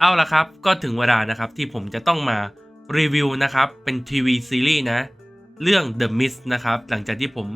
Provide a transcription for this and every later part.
เอาละครับ ก็ถึงเวลานะครับที่ผมจะต้องมารีวิวนะครับ เป็นทีวีซีรีส์นะ เรื่อง The Mist นะครับ หลังจากที่ผม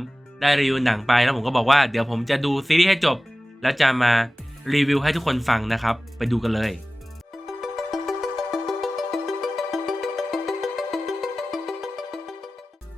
ได้รีวิวหนังไปแล้วผมก็บอกว่าเดี๋ยวผมจะดูซีรีส์ให้จบ แล้วจะมารีวิวให้ทุกคนฟังนะครับ ไปดูกันเลย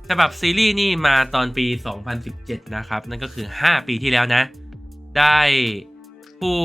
ฉบับซีรีส์นี่มาตอนปี 2017 นะครับ นั่นก็คือ 5 ปีที่แล้วนะ ได้ผู้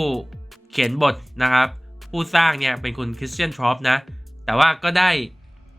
เขียนบทนะครับ ผู้สร้างเนี่ยเป็นคุณคริสเตียนทรอปนะ แต่ว่าก็ได้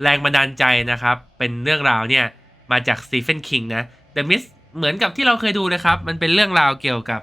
แรงบันดาลใจนะครับ เป็นเรื่องราวเนี่ยมาจากสตีเฟนคิงนะ The Mist เหมือนกับที่เราเคยดูนะครับ มันเป็นเรื่องราวเกี่ยวกับ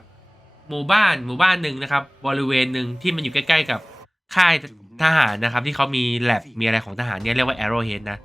หมู่บ้านหมู่บ้านหนึ่งนะครับ บริเวณหนึ่งที่มันอยู่ใกล้ๆกับค่ายทหารนะครับ ที่เขามีแลบมีอะไรของทหารเนี่ยเรียกว่า Arrowhead นะ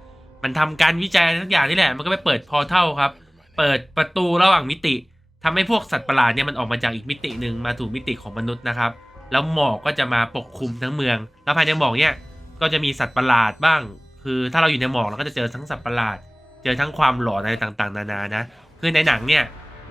มันทำการวิจัยทุกอย่างนี่แหละ มันก็ไปเปิดพอร์ทัลครับ เปิดประตูระหว่างมิติทำให้พวกสัตว์ประหลาดเนี่ยมันออกมาจากอีกมิติหนึ่งมาถูกมิติของมนุษย์นะครับ แล้วหมอกก็จะมาปกคลุมทั้งเมือง แล้วภายในหมอกเนี่ยก็จะมีสัตว์ประหลาดบ้าง คือถ้าเราอยู่ในหมอกเราก็จะเจอทั้งสัตว์ประหลาด เจอทั้งความหลอนอะไรต่างๆ นานานะ คือในหนังเนี่ย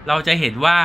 เราจะเห็นว่า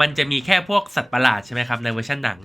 มันจะมีแค่พวกสัตว์ประหลาดใช่ไหมครับในเวอร์ชันหนัง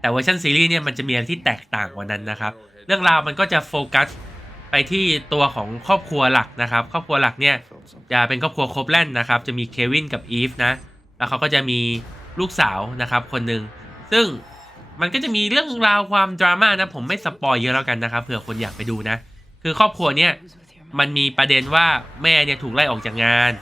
แต่เวอร์ชันซีรีส์เนี่ยมันจะมีอะไรที่แตกต่างกว่านั้นนะครับ เรื่องราวมันก็จะโฟกัสไปที่ตัวของครอบครัวหลักนะครับ ครอบครัวหลักเนี่ยจะเป็นครอบครัวโคบแลนด์นะครับ จะมีเควินกับอีฟนะ แล้วเขาก็จะมีลูกสาวนะครับคนหนึ่ง ซึ่ง มันก็จะมีเรื่องราวความดราม่านะผมไม่สปอยเยอะแล้วกันนะครับเผื่อคนอยากไปดูนะ คือครอบครัวเนี่ยมันมีประเด็นว่าแม่เนี่ยถูกไล่ออกจากงาน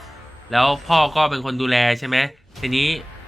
แล้วพ่อก็เป็นคนดูแลใช่ไหมทีนี้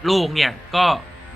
ลูกเนี่ยก็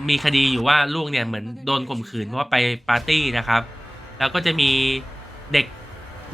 มีคดีอยู่ว่าลูกเนี่ยเหมือนโดนข่มขืนเพราะว่าไปปาร์ตี้นะครับ แล้วก็จะมีเด็ก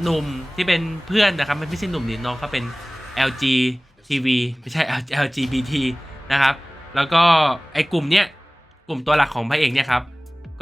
หนุ่มที่เป็นเพื่อนนะครับไม่ใช่หนุ่มนี่น้องเขาเป็น LG TV ไม่ใช่ LGBT นะครับ แล้วก็ไอ้กลุ่มเนี้ยกลุ่มตัวหลักของพระเอกเนี่ยครับ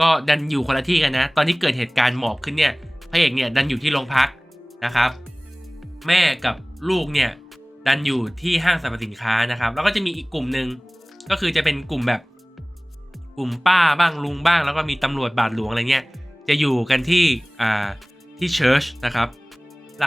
ก็ดันอยู่คนละที่กันนะ ตอนที่เกิดเหตุการณ์หมอบขึ้นเนี่ยพระเอกเนี่ยดันอยู่ที่โรงพักนะครับ แม่กับลูกเนี่ยดันอยู่ที่ห้างสรรพสินค้านะครับ แล้วก็จะมีอีกกลุ่มหนึ่งก็คือจะเป็นกลุ่มแบบกลุ่มป้าบ้างลุงบ้าง แล้วก็มีตำรวจบาทหลวงอะไรเงี้ยจะอยู่กันที่อ่าที่เชิร์ชนะครับ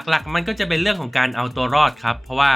หลักๆมันก็จะเป็นเรื่องของการเอาตัวรอดครับ เพราะว่า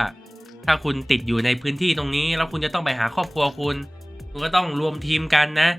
ถ้าคุณติดอยู่ในพื้นที่ตรงนี้ แล้วคุณจะต้องไปหาครอบครัวคุณ คุณก็ต้องรวมทีมกันนะ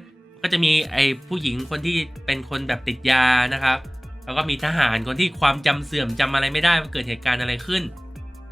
ก็จะมีไอ้ผู้หญิงคนที่เป็นคนแบบติดยานะครับ แล้วก็มีทหารคนที่ความจำเสื่อมจำอะไรไม่ได้ว่าเกิดเหตุการณ์อะไรขึ้น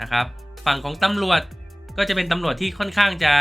นะครับ ฝั่งของตำรวจก็จะเป็นตำรวจที่ค่อนข้างจะ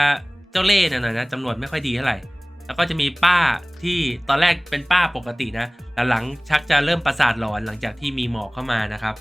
เจ้าเล่ห์หน่อยนะตำรวจไม่ค่อยดีเท่าไหร่แล้วก็จะมีป้าที่ตอนแรกเป็นป้าปกตินะแต่หลังชักจะเริ่มประสาทหลอนหลังจากที่มีหมอกเข้ามานะครับ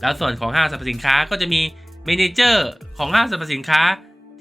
แล้วส่วนของห้างสรรพสินค้าก็จะมีเมนเจอร์ของห้างสรรพสินค้า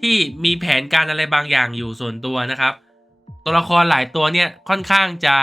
ที่มีแผนการอะไรบางอย่างอยู่ส่วนตัวนะครับ ตัวละครหลายตัวเนี่ยค่อนข้างจะ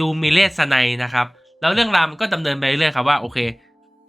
ดูมีเลสไนนะครับ แล้วเรื่องราวมันก็ดำเนินไปเรื่อยๆครับว่าโอเค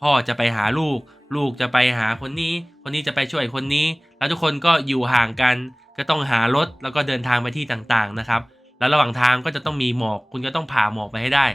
พ่อจะไปหาลูก ลูกจะไปหาคนนี้ คนนี้จะไปช่วยคนนี้ แล้วทุกคนก็อยู่ห่างกัน ก็ต้องหารถแล้วก็เดินทางไปที่ต่างๆนะครับ แล้วระหว่างทางก็จะต้องมีหมอกคุณก็ต้องผ่าหมอกไปให้ได้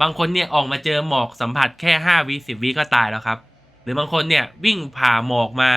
บางคนเนี่ยออกมาเจอหมอกสัมผัสแค่5วิ10วิก็ตายแล้วครับ หรือบางคนเนี่ยวิ่งผ่าหมอกมา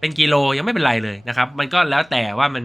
เป็นกิโลยังไม่เป็นไรเลยนะครับ มันก็แล้วแต่ว่ามัน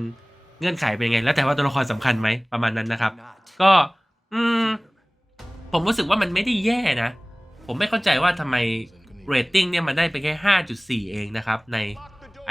เงื่อนไขเป็นยังไง แล้วแต่ว่าตัวละครสำคัญไหมประมาณนั้นนะครับ ก็อืมผมรู้สึกว่ามันไม่ได้แย่นะ ผมไม่เข้าใจว่าทำไมเรตติ้งเนี่ยมันได้ไปแค่ 5.4 เองนะครับ ใน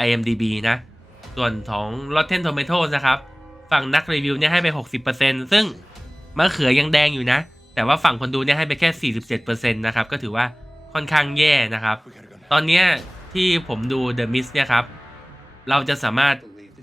IMDB นะ ส่วนของ Rotten Tomatoes นะครับ ฝั่งนักรีวิวเนี่ยให้ไป 60%ซึ่งมะเขือยังแดงอยู่นะ แต่ว่าฝั่งคนดูเนี่ยให้ไปแค่ 47%นะครับ ก็ถือว่าค่อนข้างแย่นะครับ ตอนเนี้ยที่ผมดู The Mist เนี่ยครับ เราจะสามารถ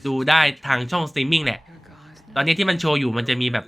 ดูได้ทางช่องสตรีมมิ่งแหละ ตอนนี้ที่มันโชว์อยู่มันจะมีแบบ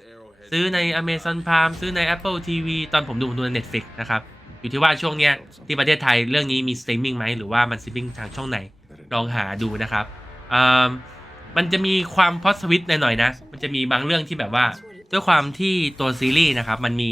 ซื้อใน Amazon Prime ซื้อใน Apple TV ตอนผมดูผมดูใน Netflix นะครับ อยู่ที่ว่าช่วงเนี้ยที่ประเทศไทยเรื่องนี้มีสตรีมมิ่งไหมหรือว่ามันสตรีมมิ่งทางช่องไหนลองหาดูนะครับอ่ามันจะมีความพอสวิตหน่อยๆนะ มันจะมีบางเรื่องที่แบบว่าด้วยความที่ตัวซีรีส์นะครับมันมี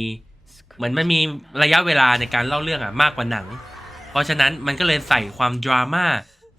เหมือนมันมีระยะเวลาในการเล่าเรื่องอะมากกว่าหนัง เพราะฉะนั้นมันก็เลยใส่ความดราม่า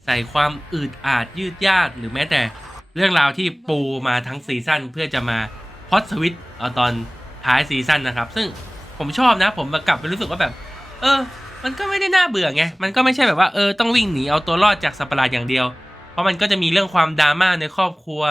ใส่ความอืดอาดยืดยาดหรือแม้แต่เรื่องราวที่ปูมาทั้งซีซั่นเพื่อจะมาพอดสวิตเอาตอนท้ายซีซั่นนะครับ ซึ่งผมชอบนะ ผมมากลับไปรู้สึกว่าแบบ เออ มันก็ไม่ได้น่าเบื่อไง มันก็ไม่ใช่แบบว่าเออต้องวิ่งหนีเอาตัวรอดจากสัตว์ประหลาดอย่างเดียว เพราะมันก็จะมีเรื่องความดราม่าในครอบครัว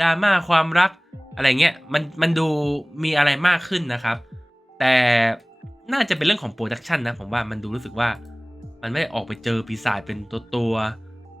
ดราม่าความรักอะไรเงี้ยมันมันดูมีอะไรมากขึ้นนะครับ แต่น่าจะเป็นเรื่องของโปรดักชันนะผมว่ามันดูรู้สึกว่า มันไม่ได้ออกไปเจอปีศาจเป็นตัวตัว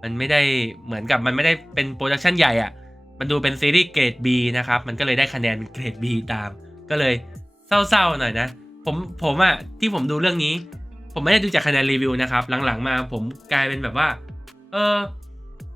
มันไม่ได้เหมือนกับมันไม่ได้เป็นโปรดักชันใหญ่อะ่ะ มันดูเป็นซีรีส์เกรด B นะครับ มันก็เลยได้คะแนนเกรด B ตาม ก็เลยเศร้าๆหน่อยนะ ผมผมอะที่ผมดูเรื่องนี้ ผมไม่ได้ดูจากคะแนนรีวิวนะครับ หลังๆมาผมกลายเป็นแบบว่า เออ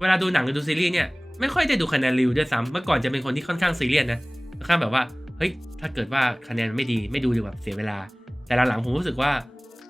เวลาดูหนังหรือดูซีรีส์เนี่ยไม่ค่อยได้ดูคะแนนรีวิวด้วยซ้ำเมื่อก่อนจะเป็นคนที่ค่อนข้างซีเรียสนะค่อนข้างแบบว่าเฮ้ยถ้าเกิดว่าคะแนนไม่ดีไม่ดูดีกว่าเสียเวลา แต่หลังๆผมรู้สึกว่า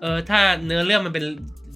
เออถ้าเนื้อเรื่องมันเป็น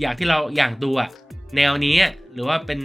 อย่างที่เราอยากดูอะ แนวนี้อะหรือว่าเป็น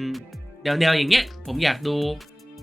แนวแนวอย่างเงี้ย ผมอยากดู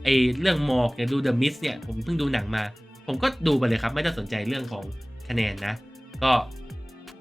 ไอเรื่องหมอกอยากดู The Mist เนี่ยผมเพิ่งดูหนังมา ผมก็ดูไปเลยครับ ไม่ต้องสนใจเรื่องของคะแนนนะ ก็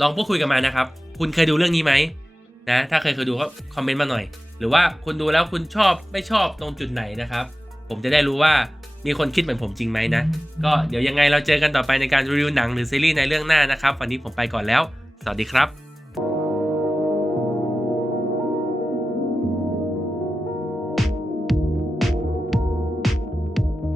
ลองพูดคุยกันมานะครับ คุณเคยดูเรื่องนี้ไหมนะถ้าเคยเคยดูก็คอมเมนต์มาหน่อย หรือว่าคุณดูแล้วคุณชอบไม่ชอบตรงจุดไหนนะครับ ผมจะได้รู้ว่ามีคนคิดเหมือนผมจริงไหมนะ ก็เดี๋ยวยังไงเราเจอกันต่อไปในการรีวิวหนังหรือซีรีส์ในเรื่องหน้านะครับ วันนี้ผมไปก่อนแล้ว สวัสดีครับ